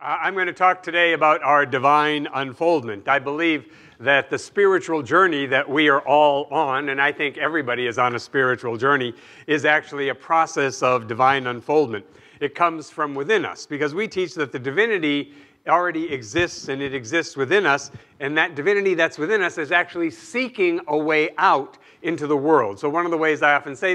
I'm going to talk today about our divine unfoldment. I believe that the spiritual journey that we are all on, and I think everybody is on a spiritual journey, is actually a process of divine unfoldment. It comes from within us because we teach that the divinity already exists and it exists within us, and that divinity that's within us is actually seeking a way out into the world. So, one of the ways I often say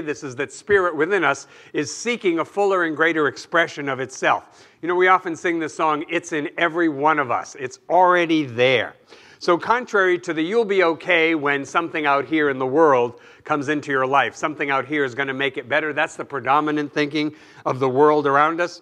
this is that spirit within us is seeking a fuller and greater expression of itself. You know, we often sing the song, It's in every one of us, it's already there. So, contrary to the you'll be okay when something out here in the world comes into your life, something out here is going to make it better, that's the predominant thinking of the world around us.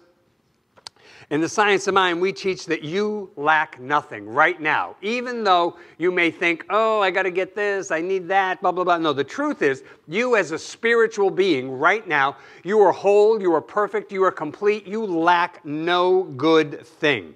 In the science of mind, we teach that you lack nothing right now. Even though you may think, oh, I got to get this, I need that, blah, blah, blah. No, the truth is, you as a spiritual being right now, you are whole, you are perfect, you are complete, you lack no good thing.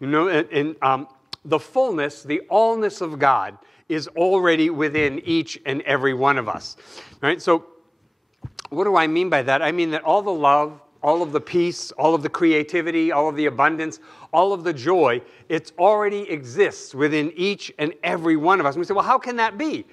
You know, and, and um, the fullness, the allness of God is already within each and every one of us. Right? So, what do I mean by that? I mean that all the love, all of the peace, all of the creativity, all of the abundance, all of the joy, it already exists within each and every one of us. And we say, well, how can that be?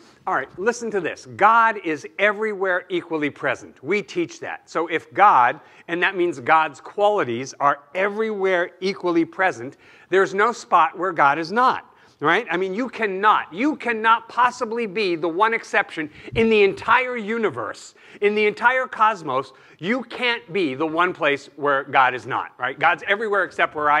All right, listen to this. God is everywhere equally present. We teach that. So if God, and that means God's qualities, are everywhere equally present, there's no spot where God is not right? I mean, you cannot, you cannot possibly be the one exception in the entire universe, in the entire cosmos. You can't be the one place where God is not, right? God's everywhere except where I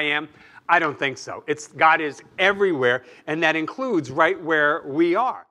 am. I don't think so. It's God is everywhere, and that includes right where we are.